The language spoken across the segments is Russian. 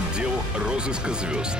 Отдел розыска звезд.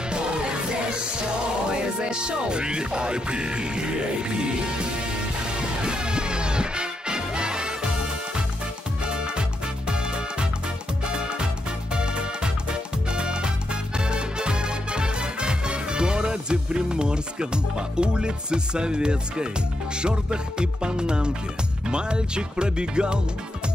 Городе Приморском по улице Советской В шортах и панамке мальчик пробегал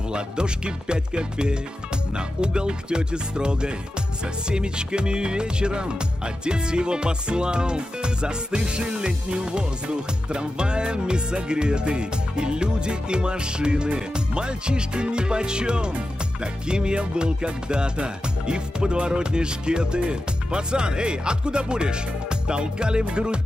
В ладошке пять копеек на угол к тете строгой За семечками вечером отец его послал. Застывший летний воздух трамваями согретый И люди, и машины, мальчишки нипочем Таким я был когда-то и в подворотне шкеты. Пацан, эй, откуда будешь? Толкали в грудь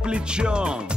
плечом.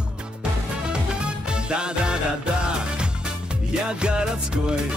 Да-да-да-да, я городской.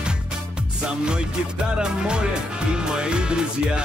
Со мной гитара, море и мои друзья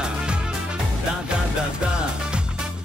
Да-да-да-да,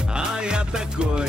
а я такой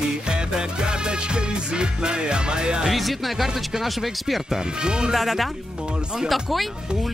И эта карточка визитная моя Визитная карточка нашего эксперта. Да-да-да. Он такой?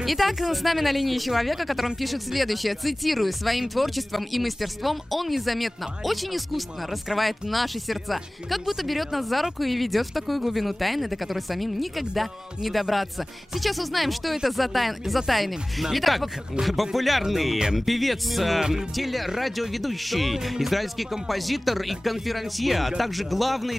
Итак, с нами на линии человек, о котором пишет следующее. Цитирую. «Своим творчеством и мастерством он незаметно, очень искусственно раскрывает наши сердца. Как будто берет нас за руку и ведет в такую глубину тайны, до которой самим никогда не добраться. Сейчас узнаем, что это за, тайн... за тайны. Итак, воп- популярный певец, э, телерадиоведущий, израильский композитор и конферансье, а также главный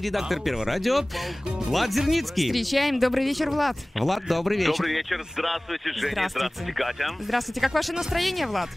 редактор Первого радио Влад Зерницкий. встречаем. Добрый вечер, Влад. Влад, добрый вечер. Добрый вечер, здравствуйте, Женя, Здравствуйте. здравствуйте, Катя. Здравствуйте. Как ваше настроение, Влад?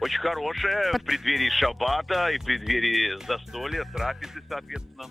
Очень хорошее, в преддверии шаббата и в преддверии застолья, трапезы, соответственно.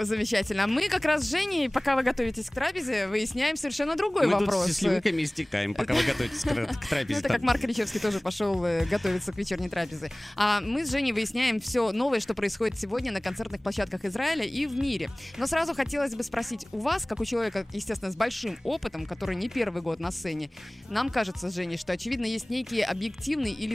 Замечательно. Мы как раз с Женей, пока вы готовитесь к трапезе, выясняем совершенно другой Мы тут вопрос. с слюнками истекаем, пока вы готовитесь к, к Ну, трапезе. это как Марк Ричевский тоже пошел э, готовиться к вечерней трапезе. А мы с Женей выясняем все новое, что происходит сегодня на концертных площадках Израиля и в мире. Но сразу хотелось бы спросить у вас, как у человека, естественно, с большим опытом, который не первый год на сцене, нам кажется с Женей, что, очевидно, есть некие объективные или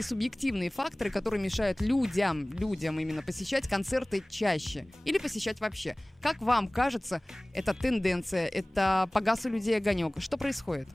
субъективные факторы, которые мешают людям, людям именно посещать концерты чаще или посещать вообще. Как вам кажется, это тенденция, это погас у людей огонек? Что происходит?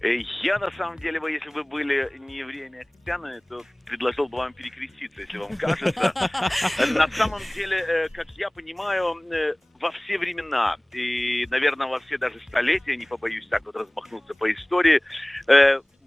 Э, Я, на самом деле, бы, если бы были не евреями, а христианами, то предложил бы вам перекреститься, если вам кажется. На самом деле, э, как я понимаю, э, во все времена, и, наверное, во все даже столетия, не побоюсь так вот размахнуться по истории,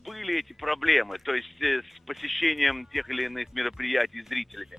были эти проблемы, то есть с посещением тех или иных мероприятий зрителями.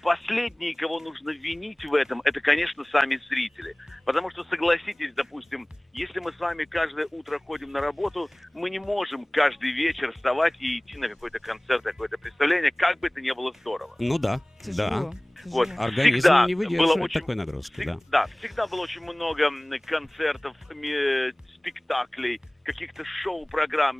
Последние, кого нужно винить в этом, это, конечно, сами зрители. Потому что, согласитесь, допустим, если мы с вами каждое утро ходим на работу, мы не можем каждый вечер вставать и идти на какой-то концерт, какое-то представление, как бы это ни было здорово. Ну да, Тяжело. да. Вот. Организм Всегда не было очень- такой нагрузки, Всег- да. да, всегда было очень много концертов, ме- спектаклей, каких-то шоу-программ,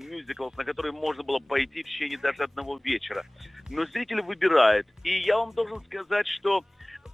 мюзиклов, на которые можно было пойти в течение даже одного вечера. Но зритель выбирает. И я вам должен сказать, что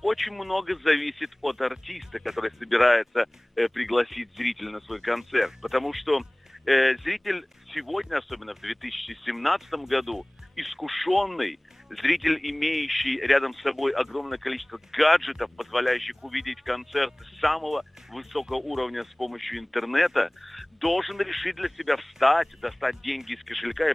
очень много зависит от артиста, который собирается э, пригласить зрителя на свой концерт. Потому что э, зритель сегодня, особенно в 2017 году, искушенный, зритель, имеющий рядом с собой огромное количество гаджетов, позволяющих увидеть концерты самого высокого уровня с помощью интернета, должен решить для себя встать, достать деньги из кошелька и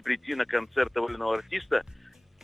прийти на концерт того или иного артиста.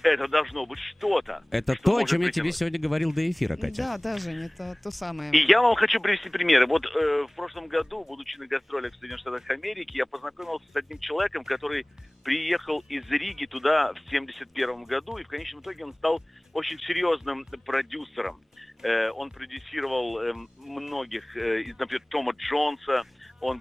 Это должно быть что-то. Это что то, о чем я тебе притянуть. сегодня говорил до эфира, Катя. Да, да, Жень, это то самое. И я вам хочу привести примеры. Вот э, в прошлом году, будучи на гастролях в Соединенных Штатах Америки, я познакомился с одним человеком, который приехал из Риги туда в 71 году, и в конечном итоге он стал очень серьезным продюсером. Э, он продюсировал э, многих, э, например, Тома Джонса, он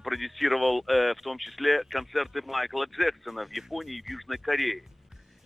продюсировал э, в том числе концерты Майкла Джексона в Японии и в Южной Корее.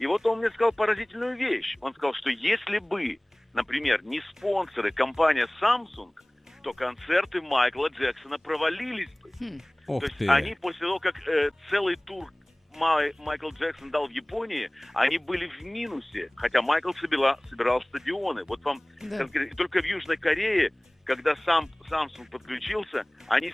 И вот он мне сказал поразительную вещь. Он сказал, что если бы, например, не спонсоры компания Samsung, то концерты Майкла Джексона провалились бы. Хм. Ох то есть ты. они после того, как э, целый тур Май- Майкл Джексон дал в Японии, они были в минусе, хотя Майкл собирал, собирал стадионы. Вот вам Да. конкретно. Только в Южной Корее, когда сам Samsung подключился, они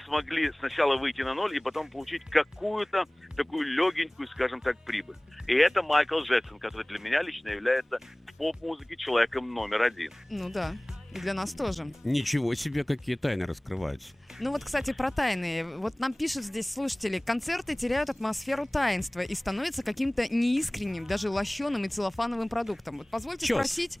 смогли сначала выйти на ноль и потом получить какую-то такую легенькую, скажем так, прибыль. И это Майкл Джексон, который для меня лично является в поп-музыке человеком номер один. Ну да. И для нас тоже. Ничего себе, какие тайны раскрываются. Ну вот, кстати, про тайны. Вот нам пишут здесь слушатели, концерты теряют атмосферу таинства и становятся каким-то неискренним, даже лощеным и целлофановым продуктом. Вот позвольте Чёс, спросить...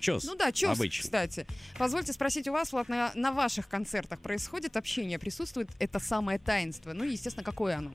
чёс Ну да, чёс, обычный. кстати. Позвольте спросить у вас, Влад, на, на ваших концертах происходит общение, присутствует это самое таинство? Ну и, естественно, какое оно?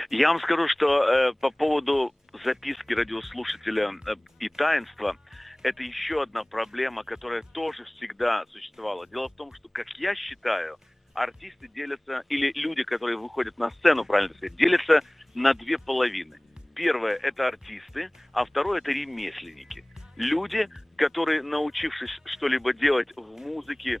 Я вам скажу, что э, по поводу записки радиослушателя э, и таинства, это еще одна проблема, которая тоже всегда существовала. Дело в том, что, как я считаю, артисты делятся, или люди, которые выходят на сцену, правильно сказать, делятся на две половины. Первое – это артисты, а второе – это ремесленники. Люди, которые, научившись что-либо делать в музыке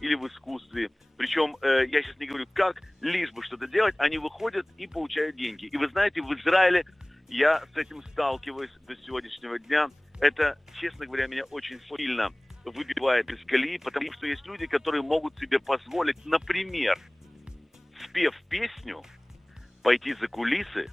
или в искусстве, причем э, я сейчас не говорю как, лишь бы что-то делать, они выходят и получают деньги. И вы знаете, в Израиле я с этим сталкиваюсь до сегодняшнего дня. Это, честно говоря, меня очень сильно выбивает из колеи, потому что есть люди, которые могут себе позволить, например, спев песню, пойти за кулисы,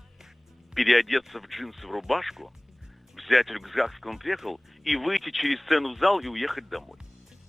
переодеться в джинсы, в рубашку, взять рюкзак, с которым приехал, и выйти через сцену в зал и уехать домой.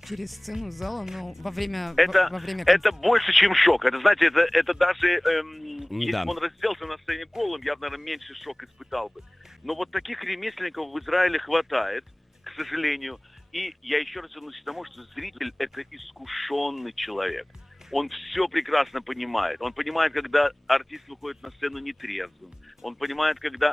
Через сцену зала, ну, во время... Это- во, во время Это больше, чем шок. Это, знаете, это, это даже, эм, если Да. бы он разделся на сцене голым, я бы, наверное, меньше шок испытал бы. Но вот таких ремесленников в Израиле хватает, к сожалению. И я еще раз вернусь к тому, что зритель – это искушенный человек. Он все прекрасно понимает. Он понимает, когда артист выходит на сцену нетрезвым. Он понимает, когда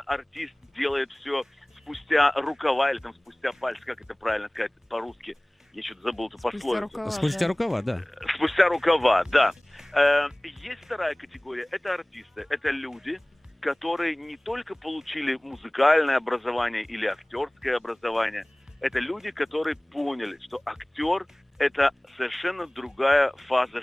артист делает все спустя рукава или там спустя пальцы, как это правильно сказать по-русски. Я что-то забыл эту Спустя пословицу. рукава, Спустя да. рукава, да. Спустя рукава, да. Э, Есть вторая категория. Это артисты. Это люди, которые не только получили музыкальное образование или актерское образование. Это люди, которые поняли, что актер – это совершенно другая фаза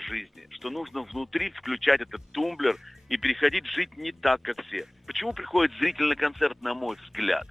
жизни. Что нужно внутри включать этот тумблер и переходить жить не так, как все. Почему приходит зритель на концерт, на мой взгляд?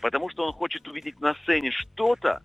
Потому что он хочет увидеть на сцене что-то,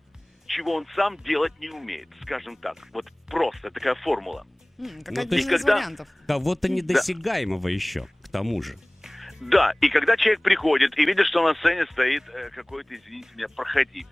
чего он сам делать не умеет, скажем так. Вот просто такая формула. М, как Ну, один из когда- вариантов. Кого-то недосягаемого еще, к тому же. Да, и когда человек приходит и видит, что на сцене стоит э, какой-то, извините меня, проходимец,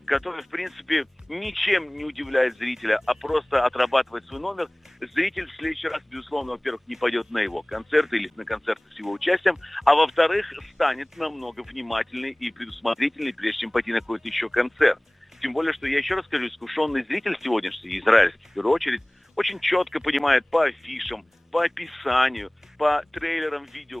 который, в принципе, ничем не удивляет зрителя, а просто отрабатывает свой номер, зритель в следующий раз, безусловно, во-первых, не пойдет на его концерты или на концерты с его участием, а во-вторых, станет намного внимательнее и предусмотрительнее, прежде чем пойти на какой-то еще концерт. Тем более, что я еще раз скажу, искушенный зритель сегодняшний, израильский, в первую очередь, очень четко понимает по афишам, по описанию, по трейлерам видео,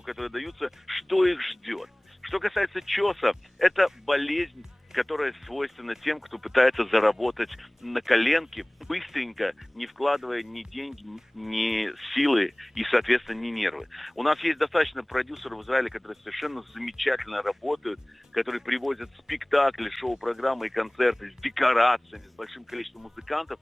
которые даются, что их ждет. Что касается ЧОСа, это болезнь, которая свойственна тем, кто пытается заработать на коленке быстренько, не вкладывая ни деньги, ни силы и, соответственно, ни нервы. У нас есть достаточно продюсеров в Израиле, которые совершенно замечательно работают, которые привозят спектакли, шоу-программы и концерты с декорациями, с большим количеством музыкантов,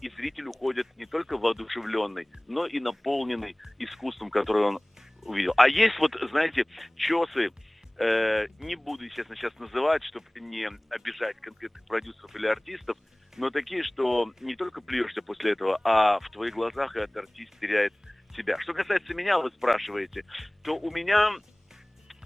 и зритель уходит не только воодушевленный, но и наполненный искусством, которое он увидел. А есть вот, знаете, чесы, э, не буду, естественно, сейчас называть, чтобы не обижать конкретных продюсеров или артистов, но такие, что не только плюешься после этого, а в твоих глазах этот артист теряет себя. Что касается меня, вы спрашиваете, то у меня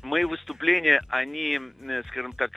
мои выступления, они, э, скажем так,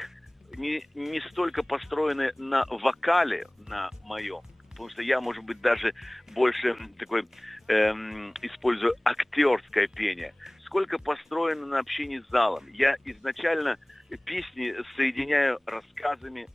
не, не столько построены на вокале, на моем, потому что я, может быть, даже больше такой эм, использую актерское пение, сколько построено на общении с залом. Я изначально песни соединяю рассказами,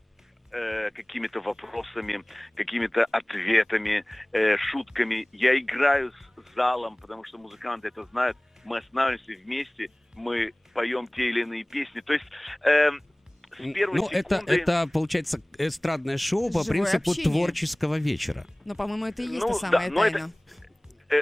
э, какими-то вопросами, какими-то ответами, э, шутками. Я играю с залом, потому что музыканты это знают. Мы останавливаемся вместе, мы поем те или иные песни. То есть с первой Ну, это, секунды... это, получается, эстрадное шоу по Живое принципу общение. творческого вечера. Но, по-моему, это и есть Ну, та самая да, но это- тайна. Э,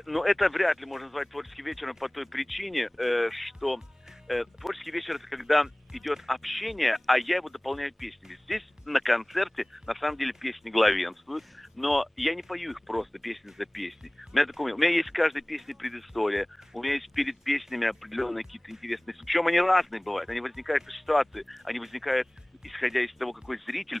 но это вряд ли можно назвать творческим вечером по той причине, э, что э, творческий вечер это когда идет общение, а я его дополняю песнями. Здесь на концерте на самом деле песни главенствуют, но я не пою их просто песни за песней. У меня такое, у меня есть в каждой песне предыстория, у меня есть перед песнями определенные какие-то интересные, причем они разные бывают, они возникают по ситуации, они возникают исходя из того, какой зритель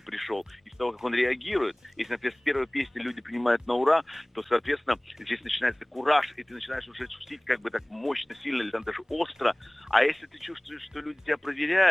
пришел, из того, как он реагирует. Если, например, с первой песни люди принимают на ура, то, соответственно, здесь начинается кураж, и ты начинаешь уже шутить как бы так мощно, сильно или там даже остро. А если ты чувствуешь, что люди тебя проверяют,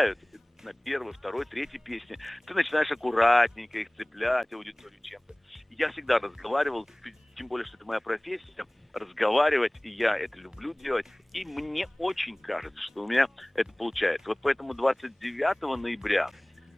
на первой, второй, третьей песне. Ты начинаешь аккуратненько их цеплять, аудиторию чем-то. Я всегда разговаривал, тем более, что это моя профессия, разговаривать, и я это люблю делать. И мне очень кажется, что у меня это получается. Вот поэтому 29 ноября,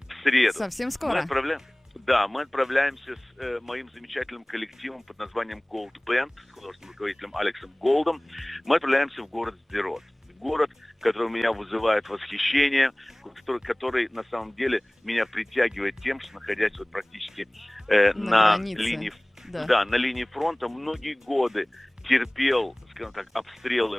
в среду, Совсем мы скоро. отправляем. Да, мы отправляемся с э, моим замечательным коллективом под названием Gold Band, с художественным руководителем Алексом Голдом. Мы отправляемся в город Сдерот. Город, который меня вызывает восхищение, который, который на самом деле меня притягивает тем, что находясь вот практически э, На на, границе. линии Да. да, на линии фронта многие годы терпел, скажем так, обстрелы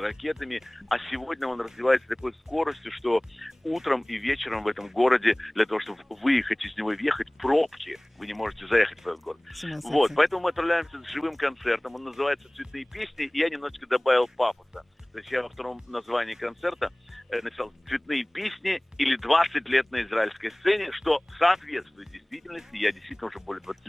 ракетами, а сегодня он развивается такой скоростью, что утром и вечером в этом городе для того, чтобы выехать из него и въехать, пробки, вы не можете заехать в этот город. Вот, поэтому мы отправляемся с живым концертом, он называется «Цветные песни», и я немножечко добавил пафоса. То есть я во втором названии концерта э, написал «Цветные песни» или «20 лет на израильской сцене», что соответствует действительности. Я действительно уже более 20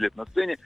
лет на сцене.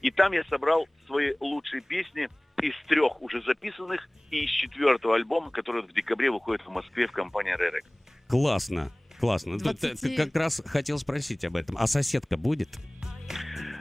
И там я собрал свои лучшие песни из трех уже записанных и из четвертого альбома, который в декабре выходит в Москве в компании Ререк. Классно. Классно. Тут э, 20 как раз хотел спросить об этом. А соседка будет?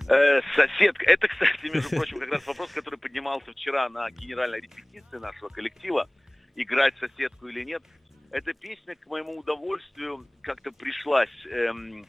Э, соседка. Это, кстати, между прочим, как раз вопрос, который поднимался вчера на генеральной репетиции нашего коллектива. Играть соседку или нет. Эта песня, к моему удовольствию, как-то пришлась эм,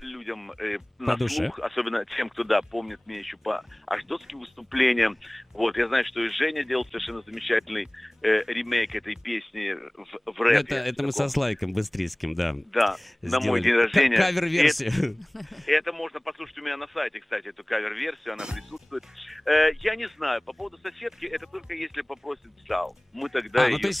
людям э, на По душе. слух, особенно тем, кто, да, помнит меня еще по аждотским выступлениям. Вот, я знаю, что и Женя делал совершенно замечательный э, ремейк этой песни в, в рэпе. это, это мы таком. со Слайком Быстрицким, да. Да, на мой сделали. день рождения. Ка- Кавер-версию. Это можно послушать у меня на сайте, кстати, эту кавер-версию, она присутствует. Э, я не знаю, по поводу соседки, это только если попросит зал. Мы тогда А, ну то есть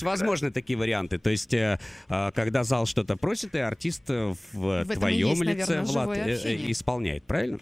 сыграем. возможны такие варианты. То есть, э, а, когда зал что-то просит, и артист э, в и твоем есть, лице, наверное, Влад, э, э, исполняет, правильно?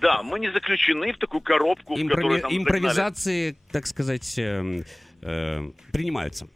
Да, мы не заключены в такую коробку, в Импрови- которую там загнали. Импровизации, так сказать, эм, э, принимаются.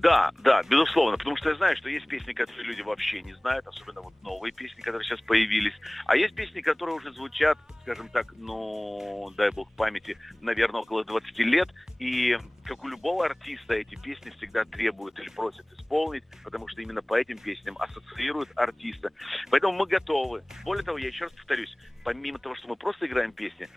Да, да, безусловно, потому что я знаю, что есть песни, которые люди вообще не знают, особенно вот новые песни, которые сейчас появились, а есть песни, которые уже звучат, скажем так, ну, дай бог памяти, наверное, около 20 лет, и как у любого артиста эти песни всегда требуют или просят исполнить, потому что именно по этим песням ассоциируют артиста. Поэтому мы готовы. Более того, я еще раз повторюсь, помимо того, что мы просто играем песни,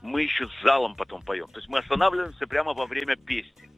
мы еще с залом потом поем. То есть мы останавливаемся прямо во время песни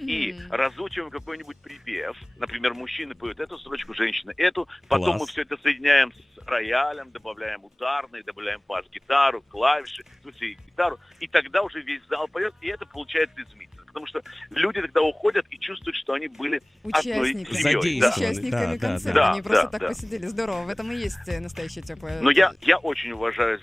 и разучиваем какой-нибудь припев. Например, мужчины поют эту строчку, женщины эту. Потом Класс. мы все это соединяем с роялем, добавляем ударный, добавляем бас-гитару, клавиши, в смысле, гитару. И тогда уже весь зал поет, и это получается изумительно. Потому что люди тогда уходят и чувствуют, что они были одной Участниками. семьей. Да. Участниками Да, да, концерта. да. Они просто Да, так да. посидели. Здорово. В этом и есть настоящее теплое. Но я, я очень уважаю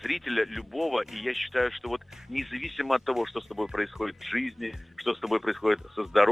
зрителя, любого, и я считаю, что вот независимо от того, что с тобой происходит в жизни, что с тобой происходит со здоровьем,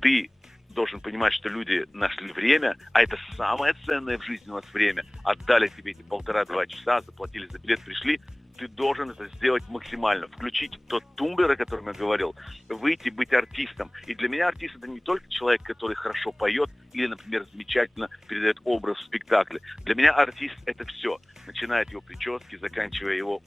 ты должен понимать, что люди нашли время, а это самое ценное в жизни у нас время. Отдали тебе эти полтора-два часа, заплатили за билет, пришли. Ты должен это сделать максимально. Включить тот тумблер, о котором я говорил, выйти, быть артистом. И для меня артист это не только человек, который хорошо поет или, например, замечательно передает образ в спектакле. Для меня артист это все. Начиная от его прически, заканчивая его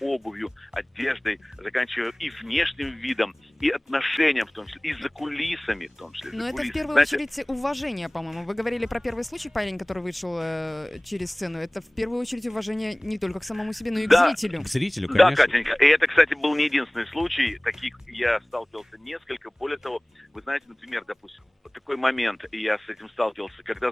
обувью, одеждой, заканчивая и внешним видом, и отношением в том числе, и за кулисами в том числе. Но за это в кулисами. первую Знаете, очередь уважение, по-моему. Вы говорили про первый случай, парень, который вышел э, через сцену. Это в первую очередь уважение не только к самому себе, но и к Да. зрителю. К зрителю, Да, конечно. Катенька. И это, кстати, был не единственный случай. Таких я сталкивался несколько. Более того, вы знаете, например, допустим, вот такой момент, и я с этим сталкивался, когда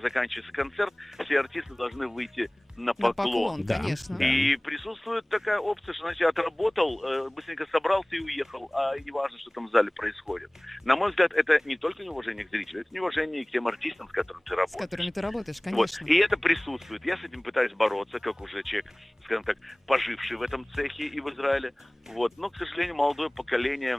заканчивается концерт, все артисты должны выйти на На поклон. поклон, Да. конечно. Да. И присутствует такая опция, что значит отработал, э, быстренько собрался и уехал, а не важно, что там в зале происходит. На мой взгляд, это не только неуважение к зрителю, это неуважение и к тем артистам, с которыми ты С работаешь. которыми ты работаешь, Вот. конечно. И это присутствует. Я с этим пытаюсь бороться, как уже человек, скажем так, поживший в этом цехе и в Израиле. Вот. Но, к сожалению, молодое поколение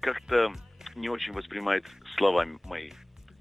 как-то не очень воспринимает слова мои.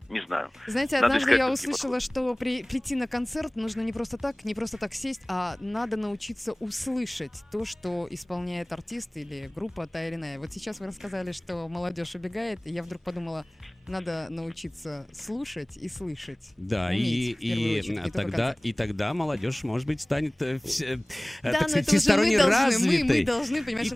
Не знаю. Знаете, Надо однажды я услышала, что при- прийти на концерт нужно не просто так, не просто так сесть, а надо научиться услышать то, что исполняет артист или группа та или иная. Вот сейчас вы рассказали, что молодежь убегает, и я вдруг подумала, надо научиться слушать и слышать. Да, Уметь, и, и, очередь, тогда, и тогда молодежь, может быть, станет, э, э, Да, так сказать, мы всесторонне должны, мы, развитой. мы должны, понимаешь, и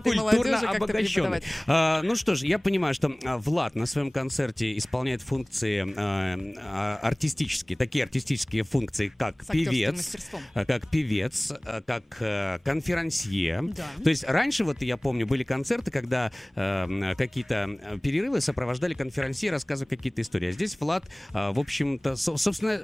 культурно обогащенной. А, ну что ж, я понимаю, что а, Влад на своем концерте исполняет функции а, а, артистические, такие артистические функции, как певец, мастерством. а, как певец, а, как э, конферансье. Да. То есть раньше, вот я помню, были концерты, когда э, какие-то э, перерывы сопровождали конферансье, рассказывая какие-то истории. А здесь Влад, а, в общем-то, со- собственно...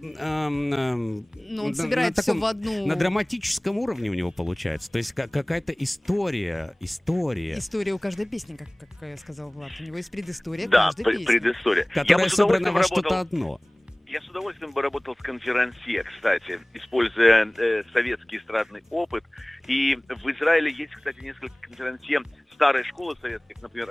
Ну, он на- собирает на все таком- в одну На драматическом уровне у него получается. То есть ка- какая-то история, история, история у каждой песни, как, как я сказал Влад. У него есть предыстория Да, каждой песни. предыстория. Которая собрана во что-то одно. Я с удовольствием бы работал с конферансье, кстати, используя э, советский эстрадный опыт. И в Израиле есть, кстати, несколько конферансье старой школы советских, например,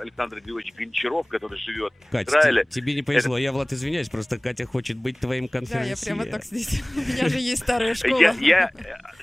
Александр Григорьевич Гончаров, который живет в Катя, Израиле. те- тебе не повезло. Я, Влад, извиняюсь, просто Катя хочет быть твоим Да, конферансье. я прямо так здесь. У меня же есть старая школа. Я, я,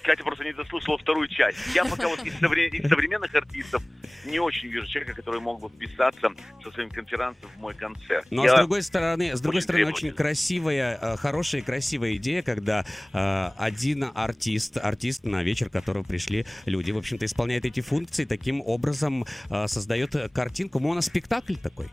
Катя просто не дослушала вторую часть. Я пока вот из, совре- из современных артистов не очень вижу человека, который мог бы вписаться со своим конферансом в мой концерт. Но Я- с другой стороны, с другой очень стороны, очень красивая, э, хорошая и красивая идея, когда э, один артист, артист на вечер, к которому пришли люди, в общем-то, исполняет эти функции, таким образом создает э, картинку, моноспектакль такой.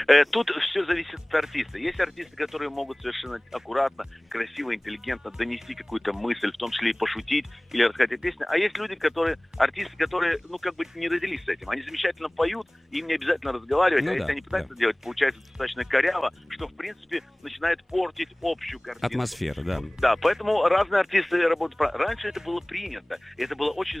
Э, Тут все зависит от артиста. Есть артисты, которые могут совершенно аккуратно, красиво, интеллигентно донести какую-то мысль, в том числе и пошутить или рассказать о песне. А есть люди, которые, артисты, которые, ну, как бы не родились с этим. Они замечательно поют, им не обязательно разговаривать, Ну а да, если они пытаются да. делать, получается достаточно коряво, что, в принципе, начинает портить общую картину. Атмосфера, да. Да, поэтому разные артисты работают. Раньше это было принято. И это было очень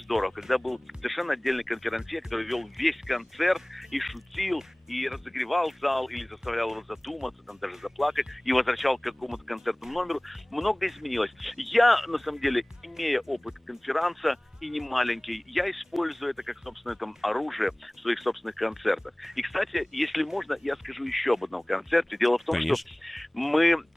здорово, когда был совершенно отдельный конферансье, который вел весь концерт и шутил, и разогревал зал, или заставлял его задуматься, там даже заплакать, и возвращал к какому-то концертному номеру. Много изменилось. Я, на самом деле, имея опыт конферанса, и не маленький, я использую это как собственное там оружие в своих собственных концертах. И, кстати, если можно, я скажу еще об одном концерте. Дело в том, что Конечно. мы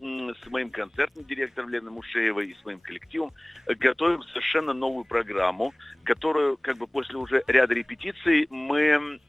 м, с моим концертным директором Леной Мушеевой и с моим коллективом готовим совершенно новую программу, которую как бы после уже ряда репетиций мы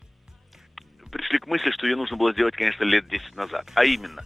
мысли, что ее нужно было сделать, конечно, лет 10 назад. А именно,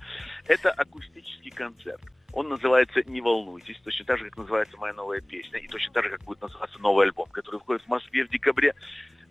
это акустический концерт. Он называется «Не волнуйтесь», точно так же, как называется моя новая песня, и точно так же, как будет называться новый альбом, который выходит в Москве в декабре.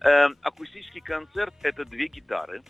Эм, акустический концерт – это две гитары,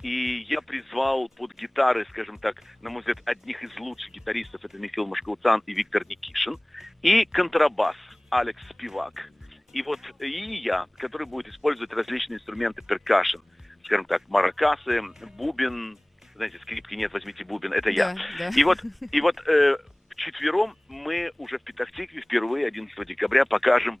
и я призвал под гитары, скажем так, на мой взгляд, одних из лучших гитаристов, это Михаил Машкауцан и Виктор Никишин, и контрабас Алекс Спивак. И вот и я, который будет использовать различные инструменты перкашн, скажем так, маракасы, бубен, знаете, скрипки нет, возьмите бубен, это я. Да, да. И вот, и вот э, вчетвером мы уже в Петахтикве впервые 11 декабря покажем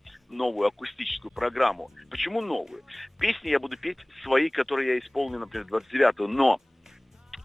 новую акустическую программу. Почему новую? Песни я буду петь свои, которые я исполню, например, 29-го, но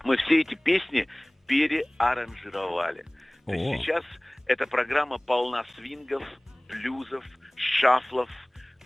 мы все эти песни переаранжировали. То есть сейчас эта программа полна свингов, блюзов, шафлов,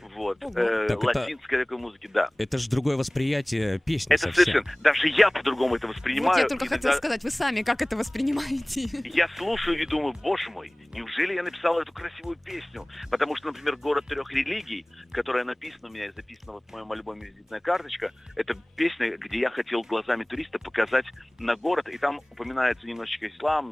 вот, Ого. э, Так это- латинской такой музыки, да. Это же другое восприятие песни Это совсем. совершенно, даже я по-другому это воспринимаю. Вот я только хотела сказать, вы сами как это воспринимаете? я слушаю и думаю, боже мой, неужели я написал эту красивую песню? Потому что, например, «Город трех религий», которая написана у меня и записана вот в моем альбоме «Визитная карточка», это песня, где я хотел глазами туриста показать на город, и там упоминается немножечко ислам,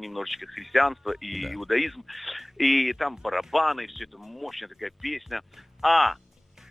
немножечко христианство и Да. иудаизм, и там барабаны, и все это мощная такая песня. А,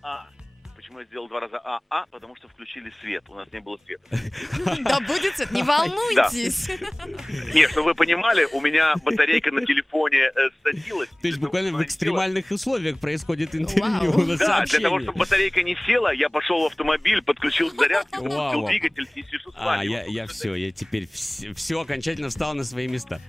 а, Почему я сделал два раза А? А, потому что включили свет. У нас не было света. Да будет свет, не волнуйтесь. Нет, чтобы вы понимали, у меня батарейка на телефоне э, садилась. То есть буквально в экстремальных условиях происходит интервью. Да, для того, чтобы батарейка не села, я пошел в автомобиль, подключил к зарядке, Вау. подключил двигатель и сижу с А, вами. я, Вот, я все, я теперь все, окончательно встал на свои места.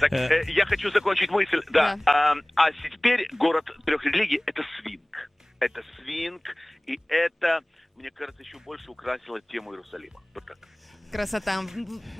Так, э, я хочу закончить мысль. Да. А, а теперь город трех религий это свинг. Это свинг, и это, мне кажется, еще больше украсило тему Иерусалима. Вот так. Красота.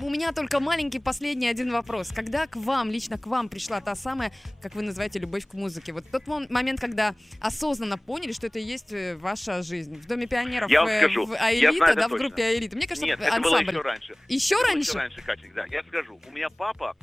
У меня только маленький последний один вопрос. Когда к вам, лично к вам пришла та самая, как вы называете, любовь к музыке? Вот тот мом- момент, когда осознанно поняли, что это и есть э, ваша жизнь. В Доме пионеров, Я вам э, скажу, в Аэлита, знаю да, в точно. группе Аэлита. Мне кажется, Нет, это было ансамбль. еще раньше. Еще Это раньше? еще раньше, Катя, да. Я скажу, у меня папа,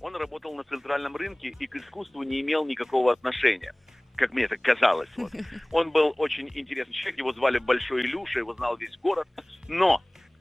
он работал на центральном рынке и к искусству не имел никакого отношения как мне так казалось. Вот. Он был очень интересный человек, его звали Большой Илюша, его знал весь город. Но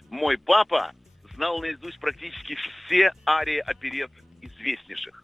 мой папа знал наизусть практически все арии оперет известнейших.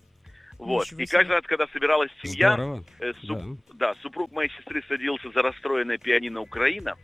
Вот. И каждый раз, когда собиралась семья, Здорово. э, суп- да, супруг моей сестры садился за расстроенное пианино Украина.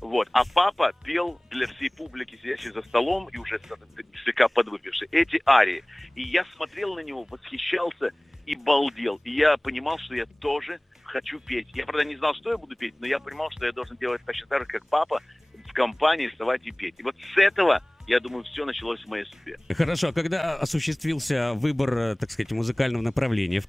Вот. А папа пел для всей публики, сидящей за столом и уже с- слегка подвыпившей, эти арии. И я смотрел на него, восхищался и балдел. И я понимал, что я тоже хочу петь. Я, правда, не знал, что я буду петь, но я понимал, что я должен делать точно так же, как папа, в компании вставать и петь. И вот с этого, я думаю, все началось в моей судьбе. Хорошо, а когда осуществился выбор, э, так сказать, музыкального направления, в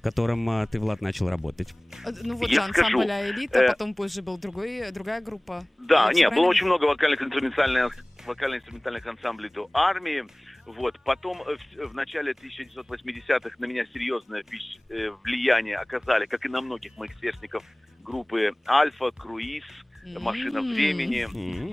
котором э, ты, Влад, начал работать? Э, Ну вот Я же ансамбль скажу, «Элита», э, потом позже был другой, другая группа. Да, Вот, нет, было очень много вокальных инструментальных вокально-инструментальных ансамблей до армии. Вот. Потом в, в начале 1980-х на меня серьезное э, влияние оказали, как и на многих моих сверстников, группы «Альфа», «Круиз», «Машина времени».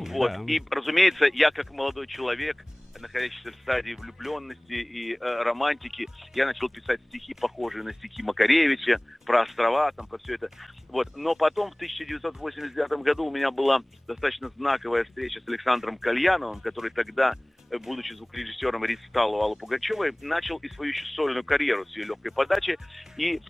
Вот. И, разумеется, я как молодой человек, находящийся в стадии влюбленности и э, романтики, я начал писать стихи, похожие на стихи Макаревича, про острова, там, про все это. Вот. Но потом, в 1989 году, у меня была достаточно знаковая встреча с Александром Кальяновым, который тогда, э, будучи звукорежиссером Ристалу Аллы Пугачевой, начал и свою еще сольную карьеру с ее легкой подачи. И в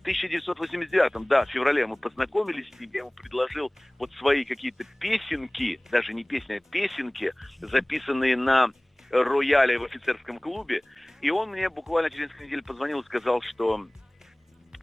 1989, да, в феврале мы познакомились с ним, я ему предложил вот свои какие-то песенки, даже не песни, а песенки, записанные на рояле в офицерском клубе. И он мне буквально через несколько недель позвонил и сказал, что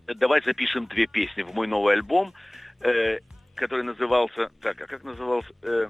давай запишем две песни в мой новый альбом, э, который назывался... Так, а как назывался? Э,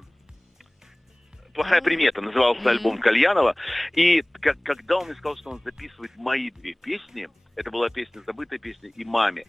Плохая примета назывался альбом Кальянова. И как- когда он мне сказал, что он записывает мои две песни, это была песня, забытая песня и маме,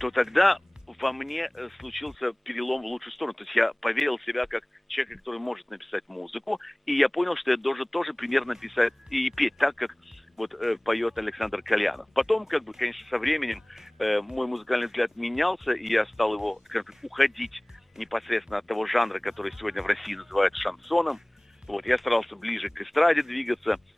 то тогда во мне э, случился перелом в лучшую сторону. То есть я поверил в себя как человека, который может написать музыку, и я понял, что я должен тоже примерно писать и петь так, как вот э, поет Александр Кальянов. Потом, как бы, конечно, со временем э, мой музыкальный взгляд менялся, и я стал его, скажем так, уходить непосредственно от того жанра, который сегодня в России называют шансоном. Вот, я старался ближе к эстраде двигаться,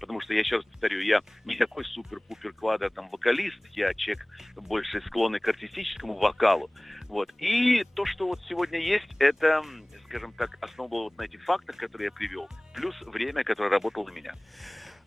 потому что, я еще раз повторю, я не такой супер-пупер квадро там вокалист, я человек больше склонный к артистическому вокалу. Вот. И то, что вот сегодня есть, это, скажем так, основа вот на этих фактах, которые я привел, плюс время, которое работало на меня.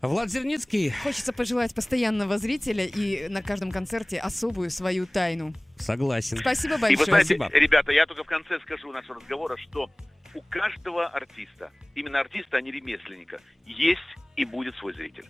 Влад Зерницкий, Хочется пожелать постоянного зрителя и на каждом концерте особую свою тайну. согласен. Спасибо И вы большое. знаете, Спасибо. ребята, я только в конце скажу нашего разговора, что у каждого артиста, именно артиста, а не ремесленника, есть и будет свой зритель.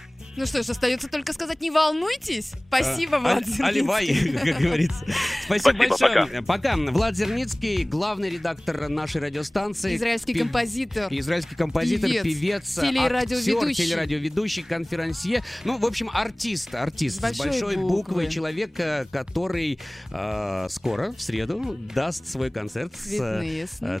Ну что ж, остается только сказать, не волнуйтесь. Спасибо, А, Влад Зерницкий. Аливай, как говорится. Спасибо Спасибо, большое. Пока. Влад Зерницкий, главный редактор нашей радиостанции. Израильский Пев- композитор. Израильский композитор, Певец, певец, телерадиоведущий. актер, телерадиоведущий, конферансье. Ну, в общем, артист, артист С большой большой буквы. буквы, человек, э, который э, скоро, в среду, даст свой концерт с Цветные сны. э,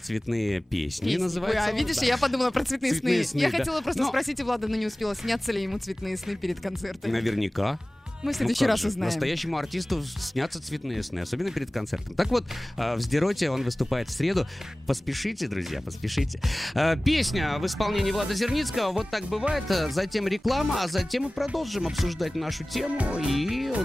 «Цветные песни». Песни. Называется Ой, а видишь, да. я подумала про цветные, Цветные сны. сны, Я да. хотела просто Но- спросить у Влада, но не успела, снятся ли ему цветные сны перед концертом. Наверняка. Мы в Ну следующий как раз же, узнаем. Настоящему артисту снятся цветные сны, особенно перед концертом. Так вот, а, в Сдероте он выступает в среду. Поспешите, друзья, поспешите. А, Песня в исполнении Влада Зерницкого. Вот так бывает. А, Затем реклама, а затем мы продолжим обсуждать нашу тему. И у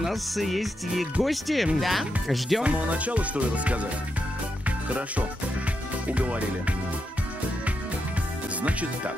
нас есть и гости. Да? С Ждем. самого начала, что ли, рассказать? Хорошо, уговорили. Значит так,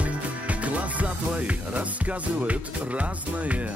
глаза твои рассказывают разное,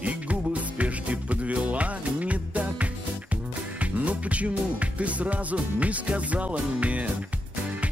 И губы в спешке подвела не так. Ну почему ты сразу не сказала мне?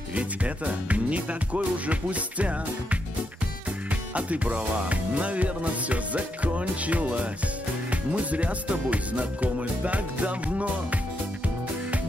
Ведь это не такой уже пустяк. А ты права, наверное, все закончилось. Мы зря с тобой знакомы так давно.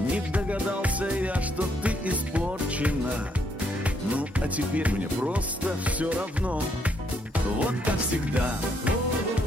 Не догадался я, что ты испорчена. Ну, а теперь мне просто все равно. Вот так всегда,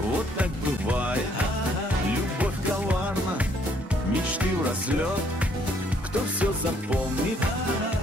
вот так бывает. Любовь коварна, мечты в расслет. Кто все запомнит,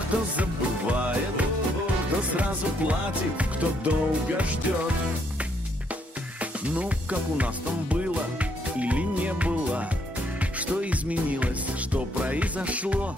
кто забывает, кто сразу платит, кто долго ждет. Ну, как у нас там было или не было, что изменилось, что произошло.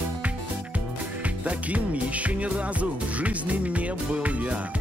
Таким еще ни разу в жизни не был я.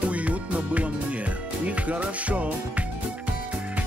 Уютно было мне и хорошо.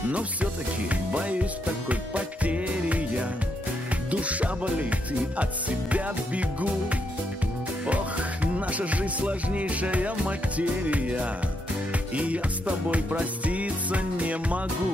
Но все-таки боюсь такой потери я. Душа болит и от себя бегу. Ох, наша жизнь сложнейшая материя. И я с тобой проститься не могу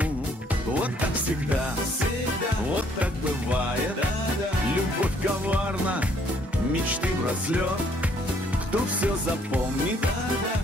Вот так всегда, вот так бывает Любовь коварна, мечты в разлет Кто все запомнит,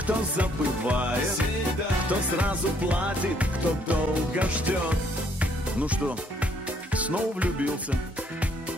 кто забывает Кто сразу платит, кто долго ждет Ну что, снова влюбился?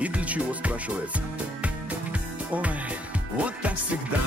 И для чего, спрашивается? Ой, вот так всегда,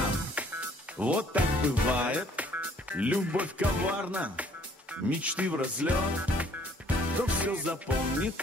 вот так бывает Любовь коварна, мечты в разлет Кто все запомнит,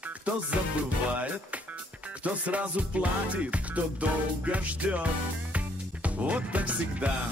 кто забывает Кто сразу платит, кто долго ждет. Вот так всегда,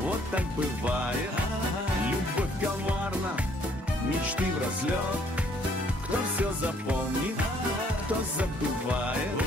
вот так бывает. Любовь коварна, мечты в разлет. Кто все запомнит, кто забывает.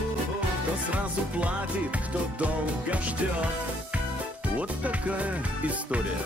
Кто сразу платит, кто долго ждет. Вот такая история